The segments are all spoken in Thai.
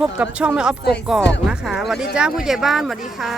พบกับช่องแม่ออฟกกอกนะคะสวัสดีจ้าผู้ใหญ่บ้านสวัสดีค่ะ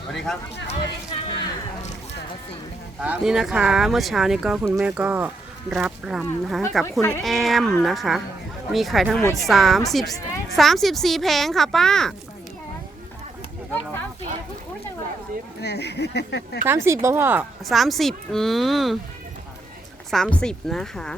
สวัสดีครับครับนี่นะคะเมื่อเช้านี้ก็คุณแม่ก็รับรำนะคะกับคุณแอมนะคะ มีไข่ทั้งหมด 30 34 แผงค่ะป้า 30บ่พ่อ30 อืม30 นะคะ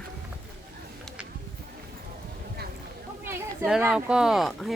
แล้วเราก็ให้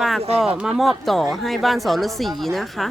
ป้าก็มามอบต่อให้บ้านสรศรีนะคะ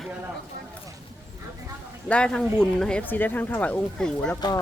ได้ทั้งบุญนะคะ FC ได้ทั้งถวายองค์ปู่แล้วก็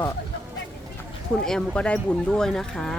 คุณแอมก็ได้บุญด้วยนะคะ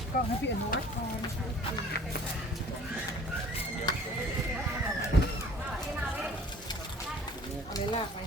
กกล้องให้พี่อนุวัฒน์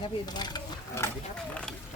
ก่อนอะไรลากไปนะพี่อนุวัฒน์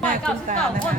แม่คุณตานะคะ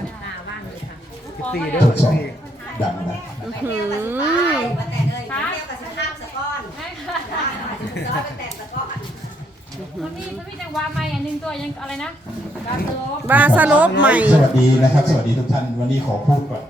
สิบสี่เด้อทดสิสบอบสี่ดังนะอื้อหือมาแต่เลยเที่ยวกับสภาพสะก้อนซอยไปแต่สะก้อน มันมีมันมีจังหวะใหม่อันหนึงตัวยังอะไรนะกาสโลปบาสโลปใหม่ สวัสดีนะครับ สวัสดีทุกท่านวันนี้ขอพูดก่อน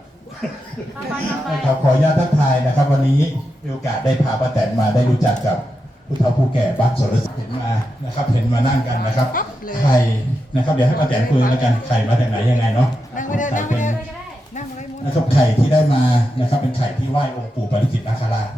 ทำไปทำไปนะครับขออนุญาตทักทายนะครับ วันนี้มีโอกาสได้พาป้าแตนมาได้รู้จักกับผู้เฒ่าผู้แก่บ้านสรศรีเห็นมานะครับ เห็นมานั่งกันนะครับใครนะครับเดี๋ยวให้ป้าแตนคุยแล้วกันใครมาจากไหนยังไงเนาะนั่งไม่ได้ใครนั่งเป็ไม่นได้นั่งไม่ได้มุ้งนะครับไข่ที่ได้มานะครับเป็นไข่ที่ไหว้องค์ปู่ปาริจิตนาคราช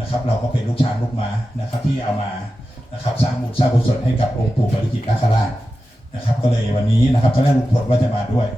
นะครับ เราก็เป็นลูกช้างลูกม้านะครับ ที่เอามา นะครับสร้างบุญสร้างกุศลให้กับองค์ปู่ปาริจิตนาคราชนะครับ ก็เลยวันนี้นะครับก็ได้ลุงพลว่าจะมาด้วย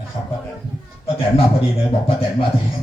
นะครับป้าแตนป้าแตนมาพอดีเลย บอกป้าแตนมาแทน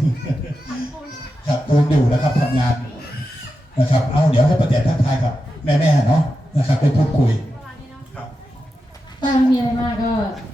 ครับตูนอยู่นะครับทำงานอยู่นะครับ เอาเดี๋ยวให้ป้าแตนทักทายกับแม่ๆเนาะนะครับไปพูดคุยครับป้าไม่มีอะไรมากก็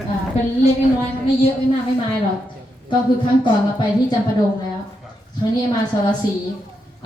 อ่าเป็นเล็กน้อยไม่เยอะไม่มากไม่มายหรอกก็คือครั้งก่อนมาไปที่จำปาดงแล้ว ครั้งนี้มาสรศรี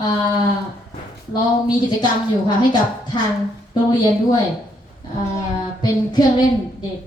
อ่า เรามีกิจกรรมอยู่ค่ะให้กับทางโรงเรียนด้วยเป็นเครื่องเล่นเด็ก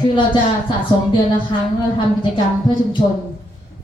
คือเราจะสะสมเดือนละครั้งเราทำกิจกรรมเพื่อชุมชน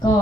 ก็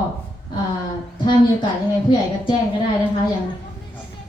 ถ้ามีโอกาสยังไงผู้ใหญ่ก็แจ้งก็ได้นะคะ อย่าง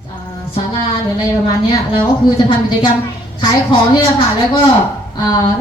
อ่าศาลาหรืออะไรประมาณนี้เราก็คือจะทำกิจกรรมขายของนี่แหละค่ะแล้วก็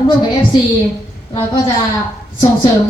ร่วมกับ FC เราก็จะส่งเสริม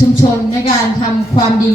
ชุมชนในการทำความดี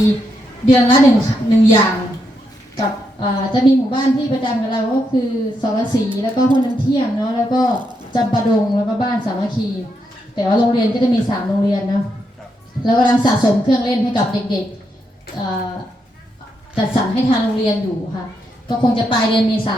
เดือนละหนึ่งหนึ่งอย่างกับ จะมีหมู่บ้านที่ประจำกับเราก็คือสรศรีแล้วก็ห้วยน้ำเที่ยงเนาะแล้วก็จำปาดงแล้วก็บ้านสามัคคี แต่ว่าโรงเรียนก็จะมีสามโรงเรียนเนาะแล้วกำลังสะสมเครื่องเล่นให้กับเด็กๆเอ่อจัดสรรให้ทางโรงเรียนอยู่ค่ะ ก็คงจะปลายเดือนเมษา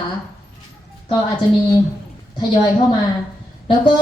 ก็อาจจะมีทยอยเข้ามา แล้วก็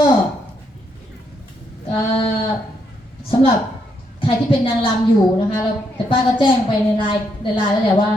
เอ่อสำหรับใครที่เป็นนางรำอยู่นะคะแล้วแต่ป้าก็แจ้งไปในไลน์ในไลน์แล้วแหละว่า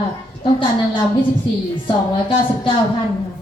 ต้องการนางรำที่14 299ท่านค่ะ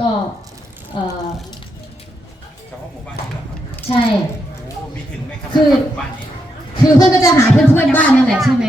ก็เอ่อเฉพาะหมู่บ้านนี้เหรอครับใช่ โอ้มีถึงไหมครับคือ หมู่บ้านนี้คือเพื่อนก็จะหาเพื่อนเพื่อนบ้านนั่นแหละใช่ไหม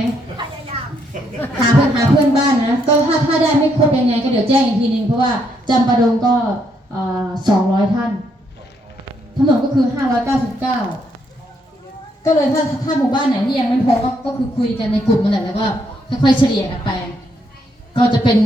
หาเพื่อนหาเพื่อนบ้านนะ ก็ถ้าถ้าได้ไม่ครบยังไงก็เดี๋ยวแจ้งอีกทีนึงเพราะว่าจำปาดงก็สองร้อยท่าน ทั้งหมดก็คือห้าร้อยเก้าสิบเก้าก็เลยถ้าถ้าหมู่บ้านไหนที่ยังไม่พอก็ก็คือคุยกันในกลุ่มนั่นแหละแล้วก็ค่อยๆเฉลี่ยกันไป ก็จะเป็น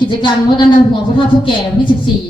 กิจกรรมวัฒนธรรมหัวผู้เฒ่าผู้แก่วันที่สิบสี่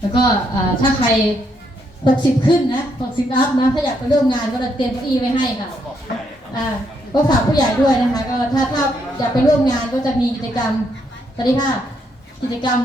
แล้วก็ถ้าใครหกสิบขึ้นนะหกสิบอัพนะถ้าอยากไปร่วมงานก็จะเตรียมเก้าอี้ไว้ให้ค่ะก็ฝากผู้ใหญ่ด้วยนะคะ ก็ถ้าถ้าอยากไปร่วมงานก็จะมีกิจกรรมสวัสดีค่ะกิจกรรม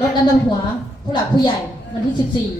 ลดน้ำดำหัวผู้หลักผู้ใหญ่วันที่สิบสี่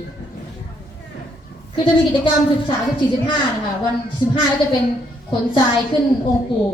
คือจะมีกิจกรรมสิบสามสิบสี่สิบห้านะคะ วันสิบห้าก็จะเป็นขนทรายขึ้นองค์ปู่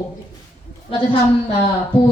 เราจะทำปู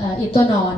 อ่ออิฐตัวหนอน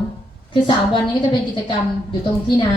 คือสามวันนี้ก็จะเป็นกิจกรรมอยู่ตรงที่นา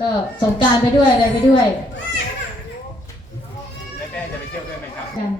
ก็สงกรารไปด้วยอะไรไปด้วยแม่ๆจะไปเที่ยวด้วยไหมครับกัน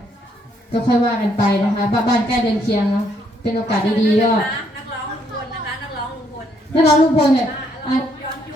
ก็ค่อยว่ากันไปนะคะบ้านบ้านใกล้เดินเคียงเนาะเป็นโอกาสดีๆก็นักร้องลุงพลนะคะนักร้องลุงพลนักร้องลุงพลเนี่ยอะ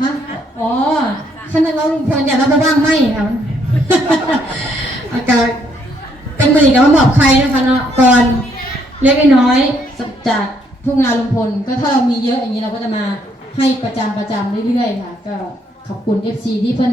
ฮะอ๋อถ้านักร้องลุงพลอยากรับมาบ้างไหมครับอากาศเป็นมือกับมาหมอบใครนะคะเนาะก่อนเล็กๆน้อยๆจาก ทุ่งนาลุงพลก็ถ้าเรามีเยอะอย่างนี้เราก็จะมาให้ประจำประจำเรื่อยๆค่ะ ก็ขอบคุณ FC ที่เพิ่น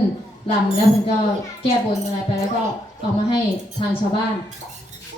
ลำแล้วมันก็แก้บนอะไรไปแล้วก็เอามาให้ทางชาวบ้าน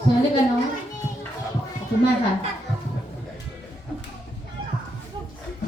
คนนั้นเรียกันน้องขอบคุณมากค่ะ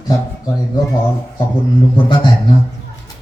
ครับก่อนอื่นก็ขอขอบคุณลุงพลป้าแตนนะ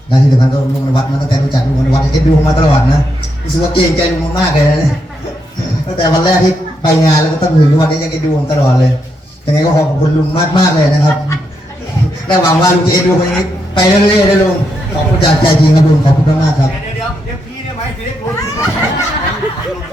และที่สำคัญก็ลุงนวัดนะตั้งแต่รู้จักลุงนวัดเอ็นดูมาตลอดนะรู้สึกว่าเกรงใจลุงมากๆเลยนะตั้งแต่วันแรกที่ไปงานแล้วก็ตั้งถึงทุกวันนี้ยังเอ็นดูตลอดเลย ยังไงก็ขอขอบคุณลุงมากๆเลยนะครับและหวังว่าลุงจะเอ็นดูคนนี้ไปเรื่อยๆนะลุงขอบคุณจากใจจริงครับลุงขอบคุณมากๆครับเดี๋ยวเดี๋ยวเดี๋ยวพี่ได้ไหมพี่ได้รู้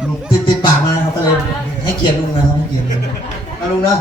ลุงติดติดปากมานะครับก็เลยให้เกียรติลุงนะครับให้เกียรติลุงนะลุงนะ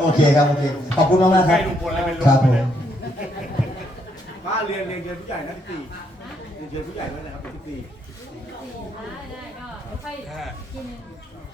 โอเคครับโอเคขอบคุณมากๆครับให้ลุงพลแล้วเป็นลุงครับผมป้าเรียนเรียนเรียนผู้ใหญ่นะพี่ตีเรียนเรียนผู้ใหญ่ด้วยนะครับพี่ตี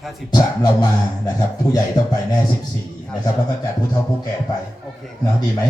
ถ้า 13 เรามานะครับ ผู้ใหญ่ต้องไปแน่ 14 นะครับ แล้วก็จัดผู้เฒ่าผู้แก่ไปโอเคเนาะดีไหม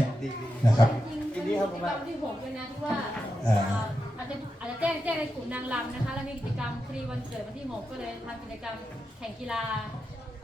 นะครับยินดีครับผมกิจกรรมวันที่หกด้วยนะที่ว่าเอ่อเอ่อ อาจจะอาจจะแจ้งแจ้งในกลุ่มนางรำนะคะ แล้วมีกิจกรรมฟรีวันเกิดวันที่หกก็เลยทำกิจกรรมแข่งกีฬา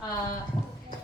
เอ่อ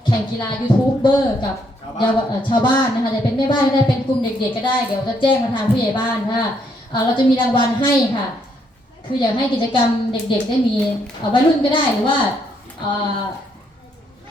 แข่งกีฬายูทูบเบอร์กับเยาวเอ่อชาวบ้านนะคะจะเป็นแม่บ้านก็ได้เป็นกลุ่มเด็ก ๆ ก็ได้เดี๋ยวจะแจ้งมาทางผู้ใหญ่บ้านว่าเอ่อเราจะมีรางวัลให้ค่ะ คืออยากให้กิจกรรมเด็ก ๆ ได้มีเอ่อวัยรุ่นก็ได้หรือว่า เอ่อ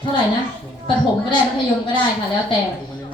เท่าไหร่นะประถมก็ได้มัธยมก็ได้ค่ะ แล้วแต่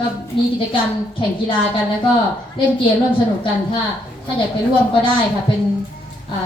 ก็มีกิจกรรมแข่งกีฬากัน แล้วก็เล่นเกมร่วมสนุกกันถ้า ถ้าอยากไปร่วมก็ได้ค่ะ เป็น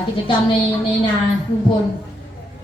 กิจกรรมในในนาลุงพล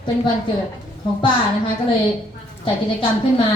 เป็นวันเกิดของป้านะคะ ก็เลยจัดกิจกรรมขึ้นมา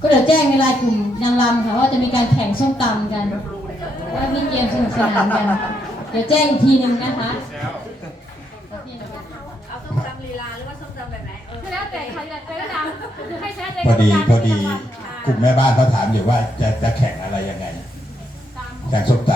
ก็เดี๋ยวแจ้งในไลน์กลุ่มนางรำค่ะว่าจะมีการแข่งส้มตำกันว่ามีเกมสนุกสนานกันเดี๋ยวแจ้งอีกทีหนึ่งนะคะ พอดีกรรมพอการดีเป็นรางวัลกลุ่มแม่บ้านเขาถามอยู่ว่าจะจะแข่งอะไรยังไงแข่งส้มต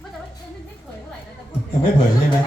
ไม่แต่ว่าไม่ไม่เผยเท่าไหร่นะแต่พูดำยังไม่เผยใช่ไหม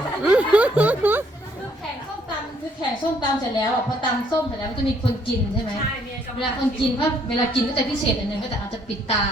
คือแข่งส้มตำคือแข่งส้มตำเสร็จแล้วอะพอตำส้มเสร็จแล้วมันจะมีคนกินใช่ไหมใช่มีกรรมเวลาการคนกินว่าเวลากินก็จะพิเศษอันหนึ่งก็จะอาจจะปิดตา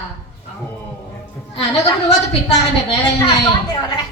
อ่าแล้วก็ไม่รู้ว่าจะปิดตากันแบบไหนอะไรยังไงก้อนเดียวแหละ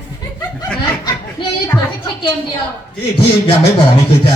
นะนี่นี่เปิดแค่แค่เกมเดียว ที่ที่ยังไม่บอกนี่คือจะ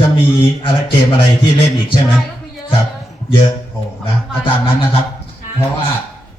จะมีอะไรเกมอะไรที่เล่นอีกใช่ไหมก็คือเยอะครับ เยอะโอ้นะเอาตามนั้นนะครับ เพราะว่า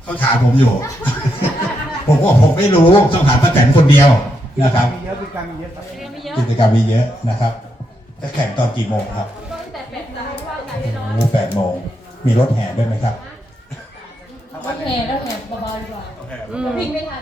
เขาถามผมอยู่ ผมบอกผมไม่รู้ต้องถามป้าแตนคนเดียวนะครับมีเยอะคือการมีเยอะครับเตรียมไม่เยอะกิจกรรมมีเยอะนะครับจะแข่งตอนกี่โมงครับก็ตั้งแต่แปดโมงว่าใครไม่นอนโอ้แปดโมงมีรถแห่ด้วยไหมครับโอเคแล้วแอบเบาๆดีกว่าวิ่งไม่ทัน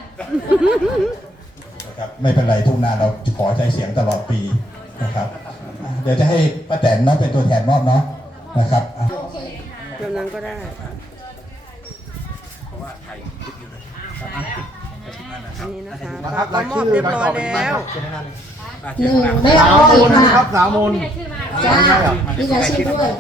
นะครับไม่เป็นไรทุกนาเราขอใช้เสียงตลอดปีนะครับอะ เดี๋ยวจะให้ป้าแตนเนาะเป็นตัวแทนมอบเนาะนะครับอะแบบนั้นก็ได้นี่นะคะป้าก็มอบเรียบร้อยแล้วหนึ่งไม่เอาอีกค่ะสาวมนมีใครชื่อมาจ้ามีอาชีพด้วย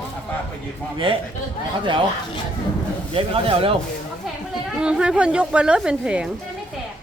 เย้เขาแถวเย้ไปเขาแถวเร็วแข่งไปเลยนะอืมให้พ่นยกไปเลยเป็นแผง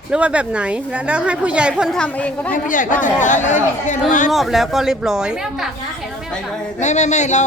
หรือว่าแบบไหนแล้วแล้วให้ผู้ใหญ่พ่นทำเองก็ได้ให้ผู้ใหญ่ก็จัดการเลยนี่แค่อืนั้มนมอบแล้วก็เรียบร้อยไม่เอากลับนะแข่งเราไม่เอากลับไม่ไม่ไม่เรา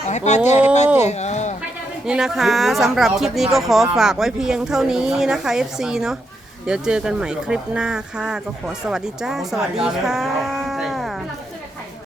เอาให้ป้าเจให้ป้าเจเออใครจะเป็นนี่นะคะสำหรับคลิปนี้ก็ขอฝากไว้เพียงเท่านี้นะคะ FC เนาะเดี๋ยวเจอกันใหม่คลิปหน้าค่ะ ก็ขอสวัสดีจ้า สวัสดีค่ะ